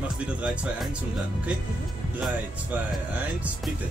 mache wieder 3, 2, 1 und dann, okay? 3, 2, 1, bitte.